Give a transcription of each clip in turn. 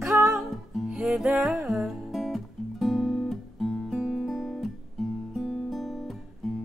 Come hither.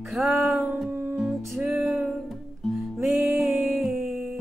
Come to me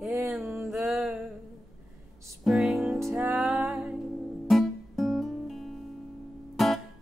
in the springtime.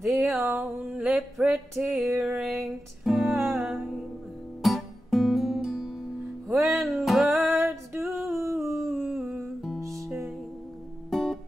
The only pretty ring when birds do sing.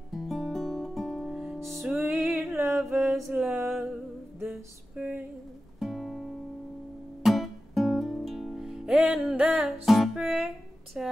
Sweet lovers love the spring. In the springtime,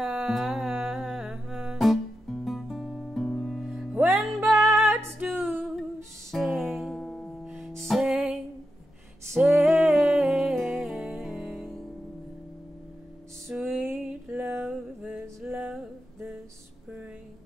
the spring.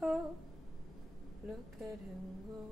Oh, look at him go.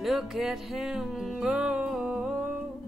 Look at him go,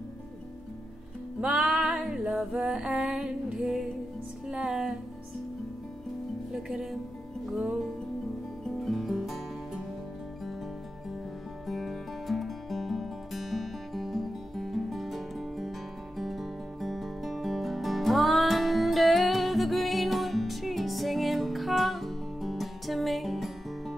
my lover and his lass. Look at him go.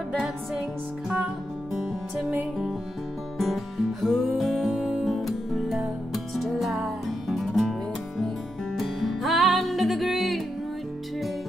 Bird that sings, Come to me. Who loves to lie with me under the greenwood tree?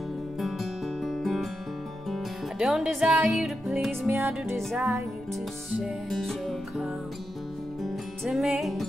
I don't desire you to please me, I do desire you to sing. So come to me.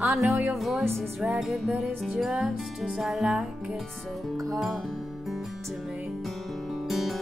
I know your voice is ragged, but it's just as I like it. So come.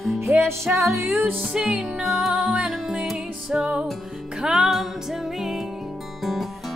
Here shall you see no enemy, so come to me.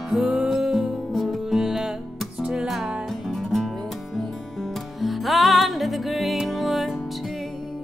Who loves to lie with me under the greenwood tree?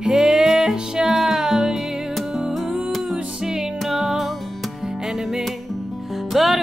Here shall you see no enemy but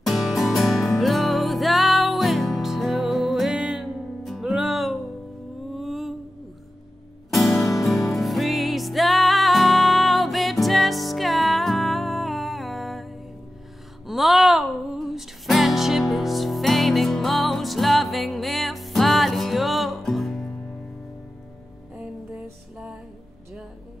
this life jolly?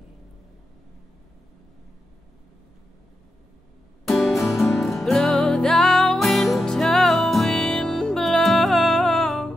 Blow the winter wind, blow.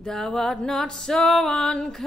Thou art not so unkind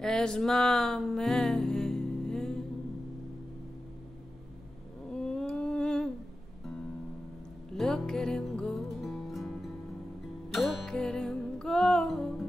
as my man. Look at him go.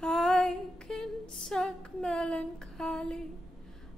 I can suck melancholy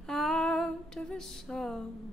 out of a song.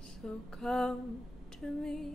So come to me.